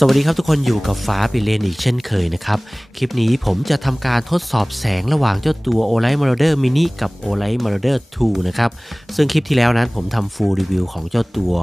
สวัสดีครับทุกคนอยู่กับฟ้าปิเลนอีกเช่นเคยนะครับ คลิปนี้ผมจะทำการทดสอบแสงระหว่างเจ้าตัว Olight Marauder Mini กับ Olight Marauder 2 นะครับ ซึ่งคลิปที่แล้วนั้นผมทำ full review ของเจ้าตัว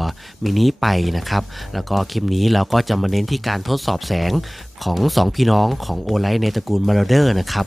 Mini ไปนะครับ แล้วก็คลิปนี้เราก็จะมาเน้นที่การทดสอบแสงของ 2 พี่น้องของ Olight ในตระกูล Marauder นะครับ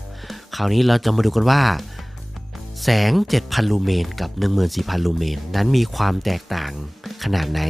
คราวนี้เราจะมาดูกันว่า แสง 7,000 ลูเมนกับ 14,000 ลูเมน นั้นมีความแตกต่างขนาดไหน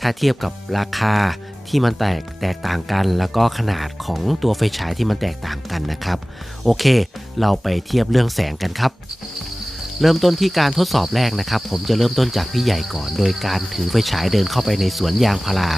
ถ้าเทียบกับราคาที่มันแตกแตกต่างกัน แล้วก็ขนาดของตัวไฟฉายที่มันแตกต่างกันนะครับ โอเค เราไปเทียบเรื่องแสงกันครับ เริ่มต้นที่การทดสอบแรกนะครับ ผมจะเริ่มต้นจากพี่ใหญ่ก่อน โดยการถือไฟฉายเดินเข้าไปในสวนยางพารา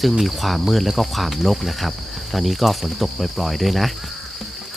ซึ่งมีความมืดและก็ความรกนะครับ ตอนนี้ก็ฝนตกปล่อยๆด้วยนะ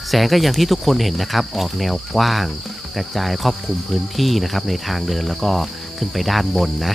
แสงก็อย่างที่ทุกคนเห็นนะครับ ออกแนวกว้าง กระจายครอบคลุมพื้นที่นะครับในทางเดินแล้วก็ขึ้นไปด้านบนนะ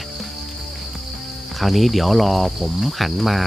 คราวนี้เดี๋ยวรอผมหันมา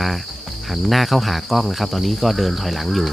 หันหน้าเข้าหากล้องนะครับ ตอนนี้ก็เดินถอยหลังอยู่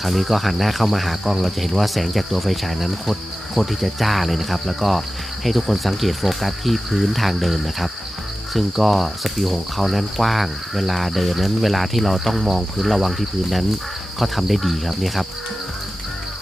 คราวนี้ก็หันหน้าเข้ามาหากล้อง เราจะเห็นว่าแสงจากตัวไฟฉายนั้นโคตรโคตรที่จะจ้าเลยนะครับ แล้วก็ให้ทุกคนสังเกตโฟกัสที่พื้นทางเดินนะครับ ซึ่งก็สปีดของเขานั้นกว้าง เวลาเดินนั้น เวลาที่เราต้องมองพื้นระวังที่พื้นนั้นเขาทำได้ดีครับเนี่ยครับ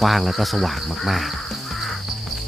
กว้างแล้วก็สว่างมากๆ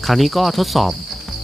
คราวนี้ก็ทดสอบ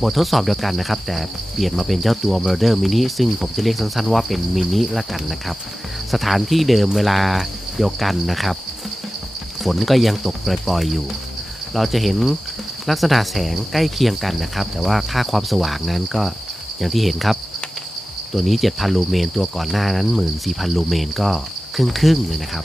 บททดสอบเดียวกันนะครับ แต่เปลี่ยนมาเป็นเจ้าตัว m u r d e r Mini ซึ่งผมจะเรียกสั้นๆว่าเป็นมินิละกันนะครับ สถานที่เดิมเวลาเดียวกันนะครับ ฝนก็ยังตกปล่อยๆอยู่ เราจะเห็นลักษณะแสงใกล้เคียงกันนะครับ แต่ว่าค่าความสว่างนั้นก็อย่างที่เห็นครับ ตัวนี้ 7,000 ลูเมน ตัวก่อนหน้านั้น 14,000 ลูเมนก็ครึ่งๆเลยนะครับ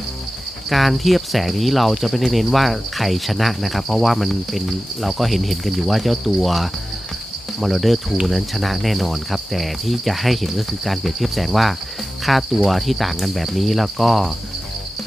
การเทียบแสงนี้เราจะไม่ได้เน้นว่าใครชนะนะครับ เพราะว่ามันเป็นเราก็เห็นเห็นกันอยู่ว่าเจ้าตัว m a r a u d e r 2นั้นชนะแน่นอนครับ แต่ที่จะให้เห็นก็คือการเปรียบเทียบแสงว่าค่าตัวที่ต่างกันแบบนี้แล้วก็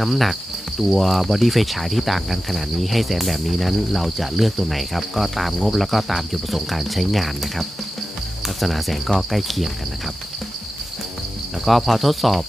น้ำหนักตัวบอดี้ไฟฉายที่ต่างกันขนาดนี้ให้แสงแบบนี้นั้นเราจะเลือกตัวไหนครับ ก็ตามงบแล้วก็ตามจุดประสงค์การใช้งานนะครับ ลักษณะแสงก็ใกล้เคียงกันนะครับ แล้วก็พอทดสอบ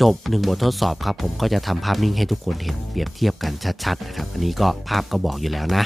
จบ 1 บททดสอบครับ ผมก็จะทำภาพนิ่งให้ทุกคนเห็นเปรียบเทียบกันชัดๆนะครับอันนี้ก็ภาพก็บอกอยู่แล้วนะ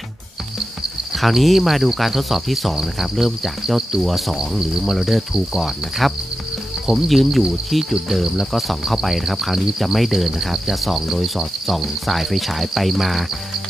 คราวนี้มาดูการทดสอบที่ 2 นะครับ เริ่มจากเจ้าตัว 2 หรือ Marauder 2 ก่อนนะครับ ผมยืนอยู่ที่จุดเดิมแล้วก็ส่องเข้าไปนะครับ คราวนี้จะไม่เดินนะครับ จะส่องโดยสอดส่องสายไฟฉายไปมา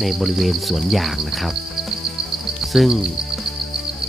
ในบริเวณสวนยางนะครับ ซึ่ง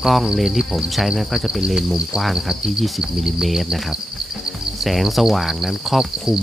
กล้องเลนที่ผมใช้นะก็จะเป็นเลนมุมกว้างนะครับที่ 20มิลิเมตรนะครับ แสงสว่างนั้นครอบคลุม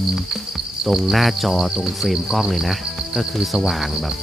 ตรงหน้าจอตรงเฟรมกล้องเลยนะ ก็คือสว่างแบบ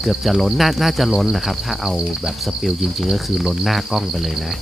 เกือบจะล้นนน่าจะล้นนะครับ ถ้าเอาแบบสปิลจริง ๆ ก็คือล้นหน้ากล้องไปเลยนะ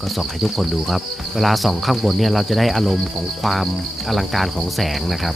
ก็ส่องให้ทุกคนดูครับ เวลาส่องข้างบนเนี่ยเราจะได้อารมณ์ของความอลังการของแสงนะครับ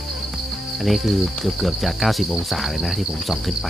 อันนี้คือเกือบเกือบจะ 90 องศาเลยนะที่ผมส่องขึ้นไป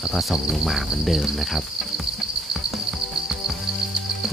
แล้วก็ส่องลงมาเหมือนเดิมนะครับ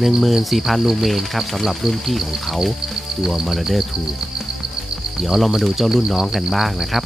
14,000 ลูเมนครับสำหรับรุ่นพี่ของเขาตัว Marauder 2 เดี๋ยวเรามาดูเจ้ารุ่นน้องกันบ้างนะครับ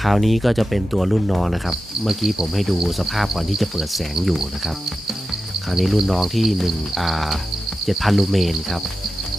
คราวนี้ก็จะเป็นตัวรุ่นน้องนะครับ เมื่อกี้ผมให้ดูสภาพก่อนที่จะเปิดแสงอยู่นะครับ คราวนี้รุ่นน้องที่1อ่า7,000 ลูเมนครับ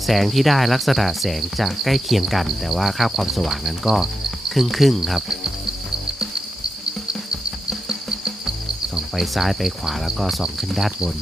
แสงที่ได้ลักษณะแสงจะใกล้เคียงกัน แต่ว่าค่าความสว่างนั้นก็ครึ่งครึ่งๆครับ ไปซ้ายไปขวาแล้วก็ส่องขึ้นด้านบน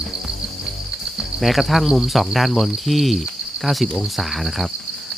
แม้กระทั่งมุมสองด้านบนที่ 90 องศานะครับ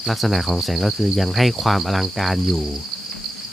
ลักษณะของแสงก็คือยังให้ความอลังการอยู่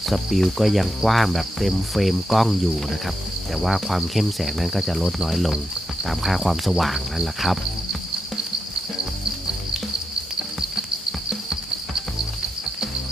สปิลก็ยังกว้างแบบเต็มเฟรมกล้องอยู่นะครับ แต่ว่าความเข้มแสงนั้นก็จะลดน้อยลงตามค่าความสว่างนั่นแหละครับ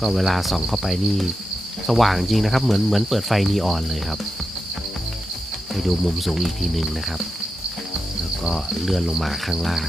ก็เวลาส่องเข้าไปนี่สว่างจริงนะครับ เหมือนเหมือนเปิดไฟนีออนเลยครับ ไปดูมุมสูงอีกทีหนึ่งนะครับ แล้วก็เลื่อนลงมาข้างล่าง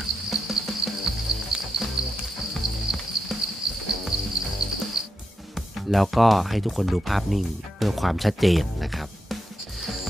แล้วก็ให้ทุกคนดูภาพนิ่งเพื่อความชัดเจนนะครับ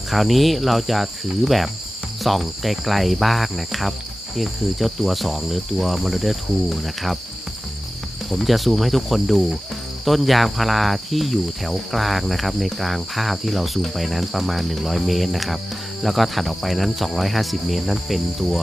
คราวนี้เราจะถือแบบส่องไกลๆบ้างนะครับ นี่คือเจ้าตัว 2 หรือตัว Marauder 2 นะครับ ผมจะซูมให้ทุกคนดู ต้นยางพาราที่อยู่แถวกลางนะครับ ในกลางภาพที่เราซูมไปนั้นประมาณ 100 เมตรนะครับ แล้วก็ถัดออกไปนั้น 250 เมตร นั้นเป็นตัว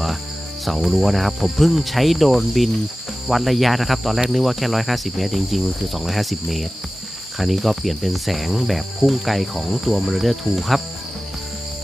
เสารั้วนะครับ ผมเพิ่งใช้โดรนบินวัดระยะนะครับ ตอนแรกนึกว่าแค่ 150 เมตร จริงๆ มันคือ 250 เมตร คราวนี้ก็เปลี่ยนเป็นแสงแบบพุ่งไกลของตัว Marauder 2ครับ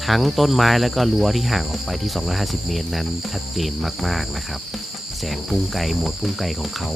ทั้งต้นไม้แล้วก็รั้วที่ห่างออกไปที่ 250 เมตรนั้นชัดเจนมากๆนะครับ แสแสงพุ่งไกลโหมดพุ่งไกลของเขา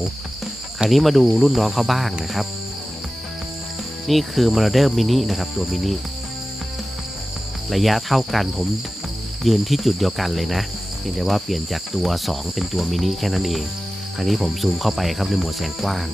คราวนี้มาดูรุ่นน้องเขาบ้างนะครับ นี่คือ m a r a d e r Mini นะครับตัวมินิระยะเท่ากันผมยืนที่จุดเดียวกันเลยนะเพียงแต่ว่าเปลี่ยนจากตัว 2 เป็นตัวมินิแค่นั้นเองคราวนี้ผมซูมเข้าไปครับในโหมดแสงกว้าง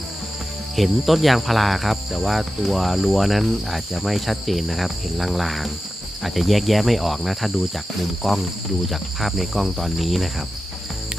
เห็นต้นยางพาราครับ แต่ว่าตัวรั้วนั้นอาจจะไม่ชัดเจนนะครับ เห็นลางๆ อาจจะแยกแยะไม่ออกนะ ถ้าดูจากมุมกล้องดูจากภาพในกล้องตอนนี้นะครับ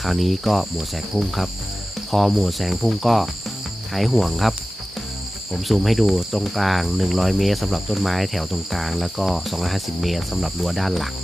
คราวนี้ก็โหมดแสงพุ่งครับ พอโหมดแสงพุ่งก็หายห่วงครับ ผมซูมให้ดูตรงกลาง 100 เมตรสำหรับต้นไม้แถวตรงกลาง แล้วก็ 250 เมตรสำหรับรั้วด้านหลัง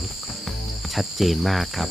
ชัดเจนมากครับ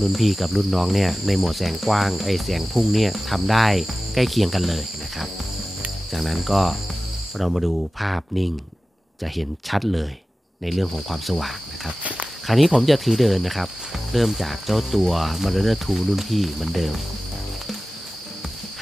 รุ่นพี่กับรุ่นน้องเนี่ยในโหมดแสงกว้างไอแสงพุ่งเนี่ยทำได้ใกล้เคียงกันเลยนะครับ จากนั้นก็เรามาดูภาพนิ่งจะเห็นชัดเลยในเรื่องของความสว่างนะครับ คราวนี้ผมจะถือเดินนะครับ เริ่มจากเจ้าตัว m a r a d e r 2รุ่นพี่เหมือนเดิม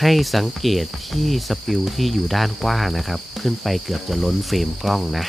ให้สังเกตที่สปิลที่อยู่ด้านกว้างนะครับ ขึ้นไปเกือบจะล้นเฟรมกล้องนะ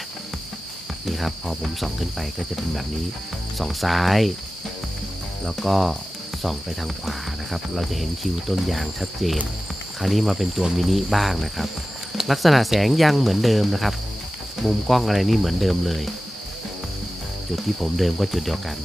นี่ครับพอผมส่องขึ้นไปก็จะเป็นแบบนี้ส่องซ้าย แล้วก็ส่องไปทางขวานะครับ เราจะเห็นคิวต้นยางชัดเจน คราวนี้มาเป็นตัวมินิบ้างนะครับ ลักษณะแสงยังเหมือนเดิมนะครับ มุมกล้องอะไรนี่เหมือนเดิมเลย จุดที่ผมเดิมก็จุดเดียวกัน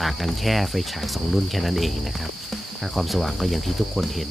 ต่างกันแค่ไฟฉายสองรุ่นแค่นั้นเองนะครับ ค่าความสว่างก็อย่างที่ทุกคนเห็น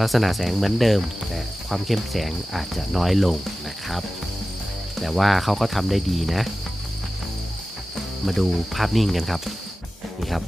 ลักษณะแสงเหมือนเดิม แต่ความเข้มแสงอาจจะน้อยลงนะครับ แต่ว่าเขาก็ทำได้ดีนะ มาดูภาพนิ่งกันครับนี่ครับ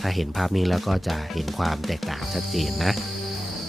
ถ้าเห็นภาพนิ่งแล้วก็จะเห็นความแตกต่างชัดเจนนะ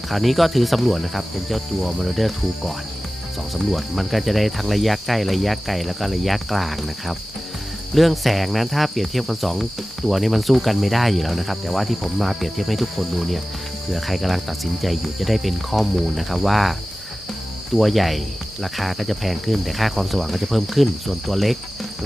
คราวนี้ก็ถือสำรวจนะครับ เป็นเจ้าตัว m a r a d e r 2 ก่อน2สำรวจมันก็จะได้ทั้งระยะใกล้ระยะไกลแล้วก็ระยะกลางนะครับ เรื่องแสงนั้นถ้าเปรียบเทียบกัน 2 ตัวนี้มันสู้กันไม่ได้อยู่แล้วนะครับ แต่ว่าที่ผมมาเปรียบเทียบให้ทุกคนดูเนี่ยเผื่อใครกำลังตัดสินใจอยู่จะได้เป็นข้อมูลนะครับว่า ตัวใหญ่ราคาก็จะแพงขึ้น แต่ค่าความสว่างก็จะเพิ่มขึ้น ส่วนตัวเล็ก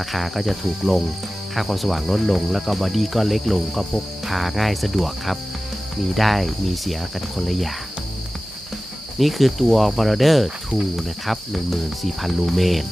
ราคาก็จะถูกลง ค่าความสว่างลดลง แล้วก็บอดี้ก็เล็กลงก็พกพาง่ายสะดวกครับ มีได้มีเสียกันคนละอย่างนี่คือตัว m a r a d e r 2 นะครับ 14,000 ลูเมน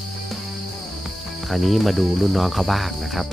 คราวนี้มาดูรุ่นน้องเขาบ้างนะครับ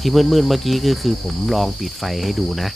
ที่มืดๆเมื่อกี้ก็คือผมลองปิดไฟให้ดูนะ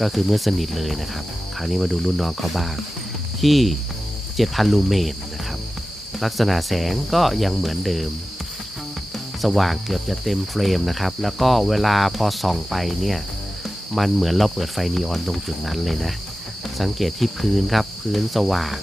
ก็คือมืดสนิทเลยนะครับ คราวนี้มาดูรุ่นน้องเขาบ้าง ที่ 7,000 ลูเมนนะครับ ลักษณะแสงก็ยังเหมือนเดิม สว่างเกือบจะเต็มเฟรมนะครับ แล้วก็เวลาพอส่องไปเนี่ยมันเหมือนเราเปิดไฟนีออนตรงจุดนั้นเลยนะ สังเกตที่พื้นครับพื้นสว่าง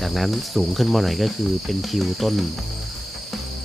จากนั้นสูงขึ้นมาหน่อยก็คือเป็นทิวต้น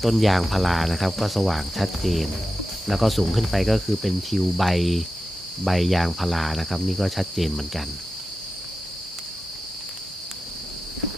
ต้นยางพารานะครับ ก็สว่างชัดเจน แล้วก็สูงขึ้นไปก็คือเป็นทิวใบใบยางพารานะครับ นี่ก็ชัดเจนเหมือนกัน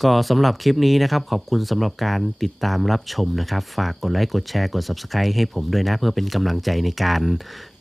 ก็สำหรับคลิปนี้นะครับ ขอบคุณสำหรับการติดตามรับชมนะครับ ฝากกดไลค์กดแชร์กด Subscribe ให้ผมด้วยนะ เพื่อเป็นกำลังใจในการ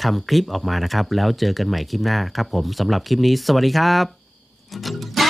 ทำคลิปออกมานะครับ แล้วเจอกันใหม่คลิปหน้าครับผมสำหรับคลิปนี้ สวัสดีครับ